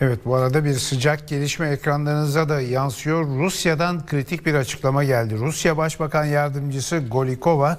Evet bu arada bir sıcak gelişme ekranlarınıza da yansıyor. Rusya'dan kritik bir açıklama geldi. Rusya Başbakan Yardımcısı Golikova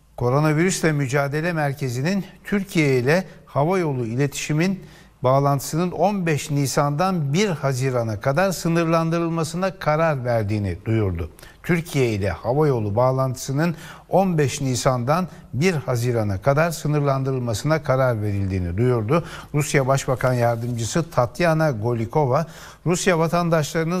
koronavirüsle mücadele merkezinin Türkiye ile hava yolu iletişimin bağlantısının 15 Nisan'dan 1 Haziran'a kadar sınırlandırılmasına karar verdiğini duyurdu. Türkiye ile hava yolu bağlantısının 15 Nisan'dan 1 Haziran'a kadar sınırlandırılmasına karar verildiğini duyurdu. Rusya Başbakan Yardımcısı Tatyana Golikova, Rusya vatandaşlarının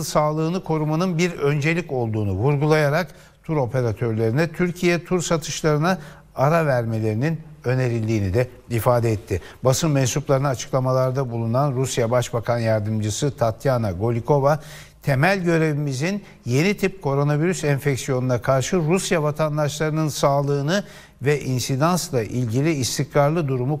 sağlığını korumanın bir öncelik olduğunu vurgulayarak tur operatörlerine Türkiye tur satışlarına ara vermelerinin önerildiğini de ifade etti. Basın mensuplarına açıklamalarda bulunan Rusya Başbakan Yardımcısı Tatyana Golikova temel görevimizin yeni tip koronavirüs enfeksiyonuna karşı Rusya vatandaşlarının sağlığını ve insidansla ilgili istikrarlı durumu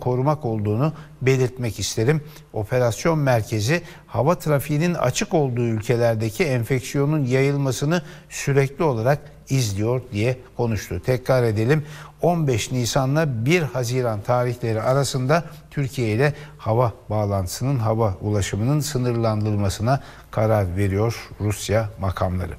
korumak olduğunu belirtmek isterim. Operasyon merkezi hava trafiğinin açık olduğu ülkelerdeki enfeksiyonun yayılmasını sürekli olarak izliyor diye konuştu. Tekrar edelim 15 Nisan'la 1 Haziran tarihleri arasında Türkiye ile hava bağlantısının, hava ulaşımının sınırlandırılmasına karar veriyor Rusya makamları.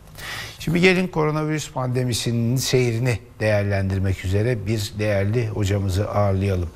Şimdi gelin koronavirüs pandemisinin seyrini değerlendirmek üzere bir değerli hocamızı ağırlayalım.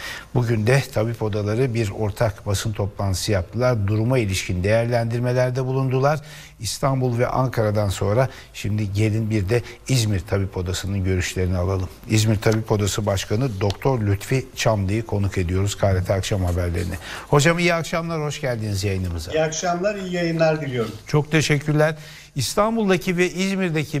Bugün de tabip odaları bir ortak basın toplantısı yaptılar. Duruma ilişkin değerlendirmelerde bulundular. İstanbul ve Ankara'dan sonra şimdi gelin bir de İzmir Tabip Odası'nın görüşlerini alalım. İzmir Tabip Odası Başkanı Doktor Lütfi Çamlı'yı konuk ediyoruz KRT Akşam Haberlerini. Hocam iyi akşamlar, hoş geldiniz yayınımıza. İyi akşamlar, iyi yayınlar diliyorum. Çok teşekkürler. İstanbul'daki ve İzmir'deki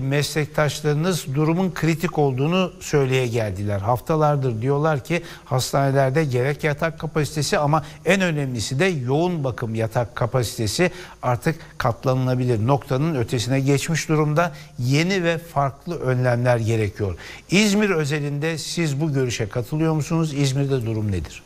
meslektaşlarınız durumun kritik olduğunu söyleye geldiler. Haftalardır diyorlar ki hastanelerde gerek yatak kapasitesi ama en önemlisi de yoğun bakım yatak kapasitesi artık katlanılabilir noktanın ötesine geçmiş durumda. Yeni ve farklı önlemler gerekiyor. İzmir özelinde siz bu görüşe katılıyor musunuz? İzmir'de durum nedir?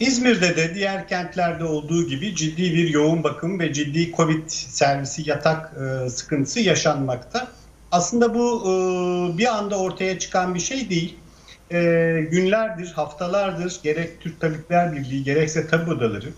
İzmir'de de diğer kentlerde olduğu gibi ciddi bir yoğun bakım ve ciddi Covid servisi yatak e, sıkıntısı yaşanmakta. Aslında bu e, bir anda ortaya çıkan bir şey değil. E, günlerdir, haftalardır gerek Türk Tabipler Birliği gerekse tabip odaları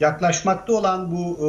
yaklaşmakta olan bu e,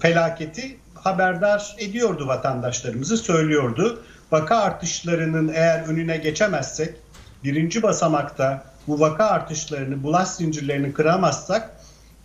felaketi haberdar ediyordu vatandaşlarımızı, söylüyordu. Vaka artışlarının eğer önüne geçemezsek birinci basamakta bu vaka artışlarını, bulaş zincirlerini kıramazsak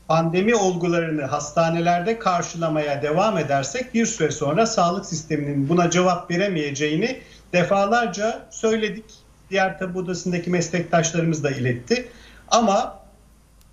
pandemi olgularını hastanelerde karşılamaya devam edersek bir süre sonra sağlık sisteminin buna cevap veremeyeceğini defalarca söyledik. Diğer tabi odasındaki meslektaşlarımız da iletti. Ama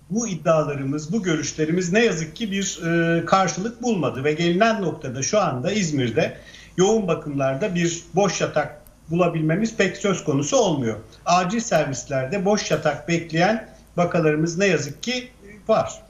bu iddialarımız, bu görüşlerimiz ne yazık ki bir e, karşılık bulmadı ve gelinen noktada şu anda İzmir'de yoğun bakımlarda bir boş yatak bulabilmemiz pek söz konusu olmuyor. Acil servislerde boş yatak bekleyen vakalarımız ne yazık ki var.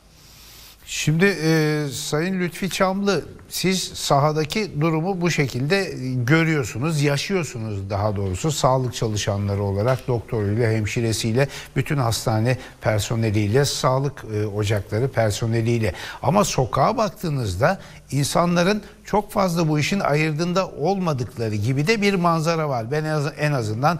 Şimdi e, Sayın Lütfi Çamlı siz sahadaki durumu bu şekilde görüyorsunuz, yaşıyorsunuz daha doğrusu sağlık çalışanları olarak doktoruyla, hemşiresiyle, bütün hastane personeliyle, sağlık e, ocakları personeliyle. Ama sokağa baktığınızda insanların çok fazla bu işin ayırdığında olmadıkları gibi de bir manzara var. Ben en azından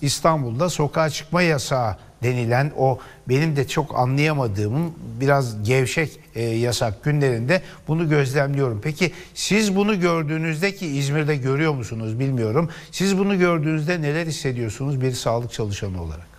İstanbul'da sokağa çıkma yasağı denilen o benim de çok anlayamadığım biraz gevşek e, yasak günlerinde bunu gözlemliyorum. Peki siz bunu gördüğünüzde ki İzmir'de görüyor musunuz bilmiyorum. Siz bunu gördüğünüzde neler hissediyorsunuz bir sağlık çalışanı olarak?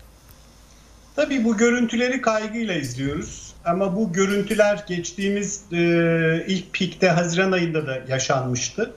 Tabii bu görüntüleri kaygıyla izliyoruz. Ama bu görüntüler geçtiğimiz e, ilk pikte Haziran ayında da yaşanmıştı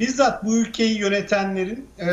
bizzat bu ülkeyi yönetenlerin e,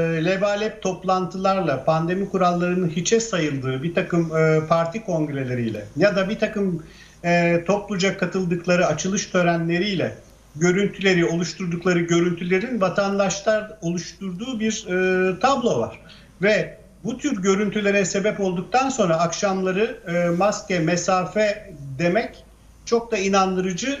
lebalep toplantılarla pandemi kurallarının hiçe sayıldığı bir takım e, parti kongreleriyle ya da bir takım e, topluca katıldıkları açılış törenleriyle görüntüleri oluşturdukları görüntülerin vatandaşlar oluşturduğu bir e, tablo var ve bu tür görüntülere sebep olduktan sonra akşamları e, maske, mesafe demek çok da inandırıcı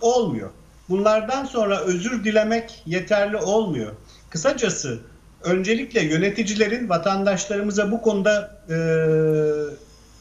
olmuyor. Bunlardan sonra özür dilemek yeterli olmuyor. Kısacası öncelikle yöneticilerin vatandaşlarımıza bu konuda e,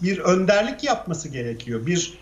bir önderlik yapması gerekiyor. Bir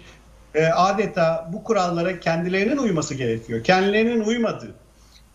e, adeta bu kurallara kendilerinin uyması gerekiyor. Kendilerinin uymadığı,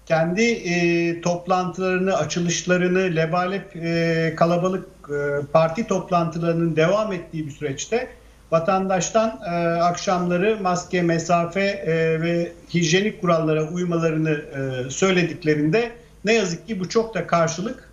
kendi e, toplantılarını, açılışlarını, lebalep e, kalabalık e, parti toplantılarının devam ettiği bir süreçte vatandaştan e, akşamları maske, mesafe e, ve hijyenik kurallara uymalarını e, söylediklerinde ne yazık ki bu çok da karşılık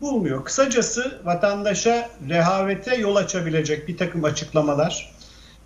bulmuyor. Kısacası vatandaşa rehavete yol açabilecek bir takım açıklamalar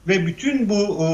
ve bütün bu e,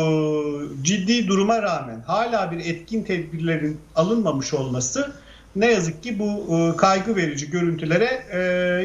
ciddi duruma rağmen hala bir etkin tedbirlerin alınmamış olması ne yazık ki bu e, kaygı verici görüntülere e,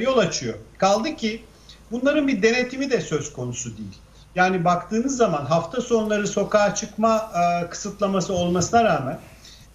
yol açıyor. Kaldı ki bunların bir denetimi de söz konusu değil. Yani baktığınız zaman hafta sonları sokağa çıkma e, kısıtlaması olmasına rağmen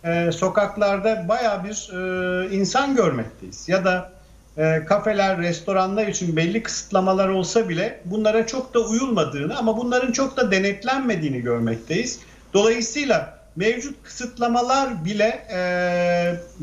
e, sokaklarda baya bir e, insan görmekteyiz. Ya da e, kafeler, restoranlar için belli kısıtlamalar olsa bile bunlara çok da uyulmadığını ama bunların çok da denetlenmediğini görmekteyiz. Dolayısıyla mevcut kısıtlamalar bile e,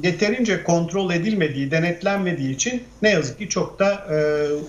yeterince kontrol edilmediği, denetlenmediği için ne yazık ki çok da e,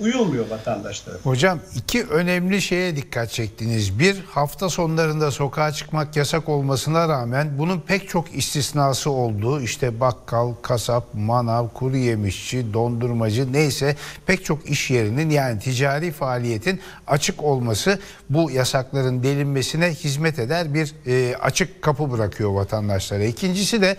uyulmuyor vatandaşlara. Hocam iki önemli şeye dikkat çektiniz. Bir hafta sonlarında sokağa çıkmak yasak olmasına rağmen bunun pek çok istisnası olduğu işte bakkal, kasap, manav, kuru yemişçi, dondurmacı neyse pek çok iş yerinin yani ticari faaliyetin açık olması bu yasakların delinmesine hizmet eder bir e, açık kapı bırakıyor vatandaşlara. İkincisi de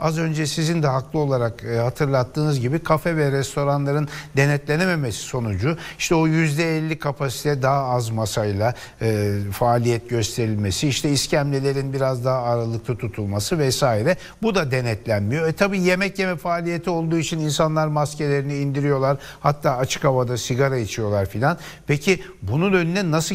az önce sizin de haklı olarak e, hatırlattığınız gibi kafe ve restoranların denetlenememesi sonucu işte o %50 kapasite daha az masayla e, faaliyet gösterilmesi işte iskemlelerin biraz daha aralıklı tutulması vesaire bu da denetlenmiyor. E tabi yemek yeme faaliyeti olduğu için insanlar maskelerini indiriyorlar hatta açık havada sigara içiyorlar filan. Peki bunun önüne nasıl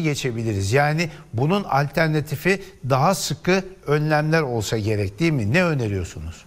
geçebiliriz? Yani bunun alternatifi daha sıkı önlemler olsa gerek değil mi? Ne öneriyorsunuz?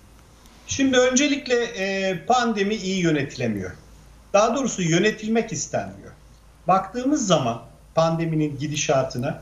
Şimdi öncelikle e, pandemi iyi yönetilemiyor. Daha doğrusu yönetilmek istenmiyor. Baktığımız zaman pandeminin gidişatına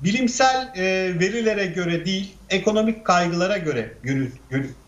bilimsel e, verilere göre değil, ekonomik kaygılara göre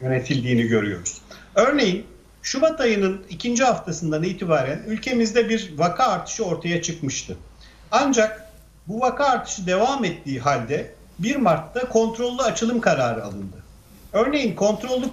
yönetildiğini görüyoruz. Örneğin Şubat ayının ikinci haftasından itibaren ülkemizde bir vaka artışı ortaya çıkmıştı. Ancak bu vaka artışı devam ettiği halde 1 Mart'ta kontrollü açılım kararı alındı. Örneğin kontrollü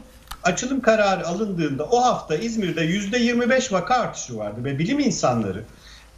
açılım kararı alındığında o hafta İzmir'de %25 vaka artışı vardı ve bilim insanları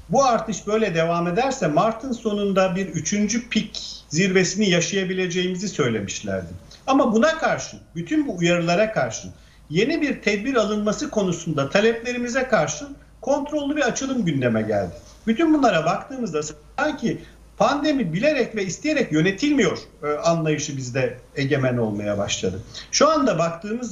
bu artış böyle devam ederse Mart'ın sonunda bir üçüncü pik zirvesini yaşayabileceğimizi söylemişlerdi. Ama buna karşın, bütün bu uyarılara karşın yeni bir tedbir alınması konusunda taleplerimize karşın kontrollü bir açılım gündeme geldi. Bütün bunlara baktığımızda sanki pandemi bilerek ve isteyerek yönetilmiyor e, anlayışı bizde egemen olmaya başladı. Şu anda baktığımız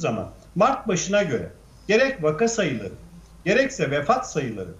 zaman Mart başına göre gerek vaka sayıları gerekse vefat sayıları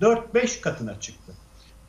4-5 katına çıktı.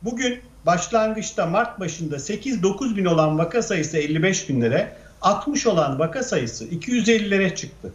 Bugün başlangıçta Mart başında 8-9 bin olan vaka sayısı 55 binlere, 60 olan vaka sayısı 250'lere çıktı.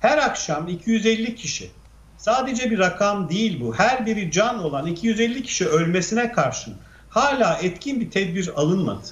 Her akşam 250 kişi. Sadece bir rakam değil bu. Her biri can olan 250 kişi ölmesine karşın hala etkin bir tedbir alınmadı.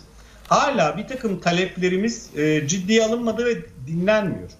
Hala bir takım taleplerimiz e, ciddiye alınmadı ve dinlenmiyor.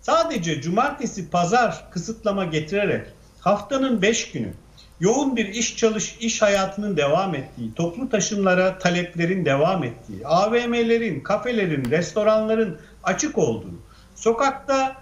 Sadece cumartesi, pazar kısıtlama getirerek haftanın 5 günü yoğun bir iş çalış iş hayatının devam ettiği, toplu taşımlara taleplerin devam ettiği, AVM'lerin, kafelerin, restoranların açık olduğu, sokakta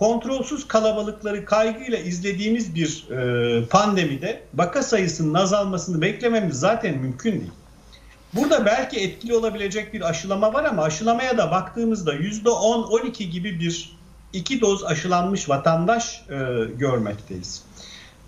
kontrolsüz kalabalıkları kaygıyla izlediğimiz bir e, pandemide vaka sayısının azalmasını beklememiz zaten mümkün değil. Burada belki etkili olabilecek bir aşılama var ama aşılamaya da baktığımızda %10-12 gibi bir iki doz aşılanmış vatandaş e, görmekteyiz.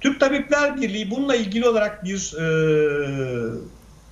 Türk Tabipler Birliği bununla ilgili olarak bir e,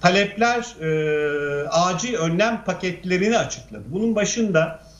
talepler e, acil önlem paketlerini açıkladı. Bunun başında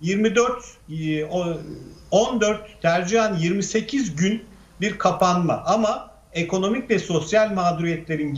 24 14 tercihen 28 gün bir kapanma ama ekonomik ve sosyal mağduriyetlerin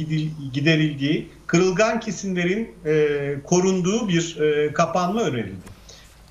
giderildiği, kırılgan kesimlerin e, korunduğu bir e, kapanma önerildi.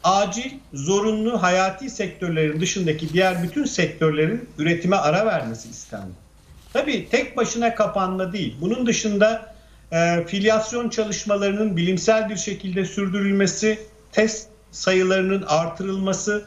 Acil, zorunlu hayati sektörlerin dışındaki diğer bütün sektörlerin üretime ara vermesi istendi. Tabii tek başına kapanma değil. Bunun dışında e, filyasyon çalışmalarının bilimsel bir şekilde sürdürülmesi, test sayılarının artırılması,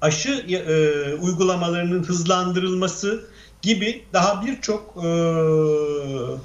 aşı e, uygulamalarının hızlandırılması gibi daha birçok e,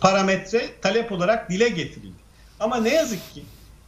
parametre talep olarak dile getirildi. Ama ne yazık ki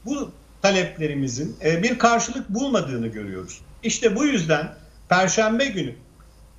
bu taleplerimizin e, bir karşılık bulmadığını görüyoruz. İşte bu yüzden Perşembe günü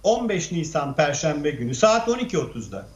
15 Nisan Perşembe günü saat 12.30'da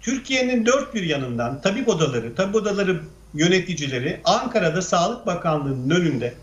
Türkiye'nin dört bir yanından tabip odaları, tabip odaları yöneticileri Ankara'da Sağlık Bakanlığı'nın önünde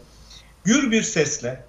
gür bir sesle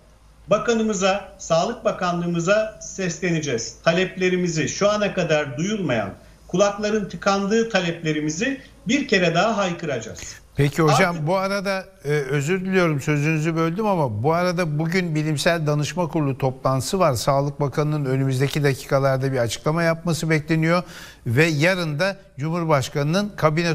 bakanımıza, Sağlık Bakanlığımıza sesleneceğiz. Taleplerimizi şu ana kadar duyulmayan, kulakların tıkandığı taleplerimizi bir kere daha haykıracağız. Peki hocam Artık- bu arada e, özür diliyorum sözünüzü böldüm ama bu arada bugün Bilimsel Danışma Kurulu toplantısı var. Sağlık Bakanı'nın önümüzdeki dakikalarda bir açıklama yapması bekleniyor ve yarın da Cumhurbaşkanı'nın kabine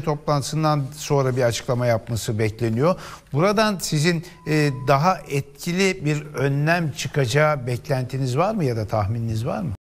toplantısından sonra bir açıklama yapması bekleniyor. Buradan sizin e, daha etkili bir önlem çıkacağı beklentiniz var mı ya da tahmininiz var mı?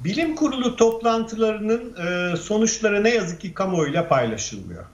Bilim kurulu toplantılarının e, sonuçları ne yazık ki kamuoyuyla paylaşılmıyor.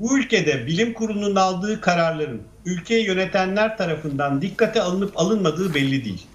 Bu ülkede bilim kurulunun aldığı kararların ülkeyi yönetenler tarafından dikkate alınıp alınmadığı belli değil.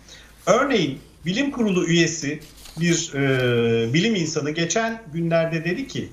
Örneğin bilim kurulu üyesi bir e, bilim insanı geçen günlerde dedi ki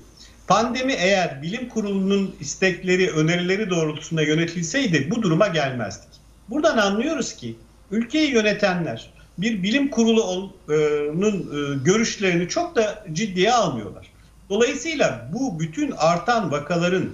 pandemi eğer bilim kurulunun istekleri, önerileri doğrultusunda yönetilseydi bu duruma gelmezdik. Buradan anlıyoruz ki ülkeyi yönetenler bir bilim kurulunun e, görüşlerini çok da ciddiye almıyorlar. Dolayısıyla bu bütün artan vakaların,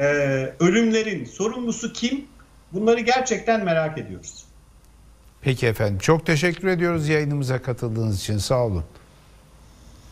e, ölümlerin sorumlusu kim? Bunları gerçekten merak ediyoruz. Peki efendim çok teşekkür ediyoruz yayınımıza katıldığınız için sağ olun.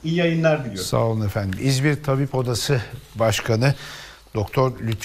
İyi yayınlar diliyorum. Sağ olun efendim. İzmir Tabip Odası Başkanı Doktor Lütfi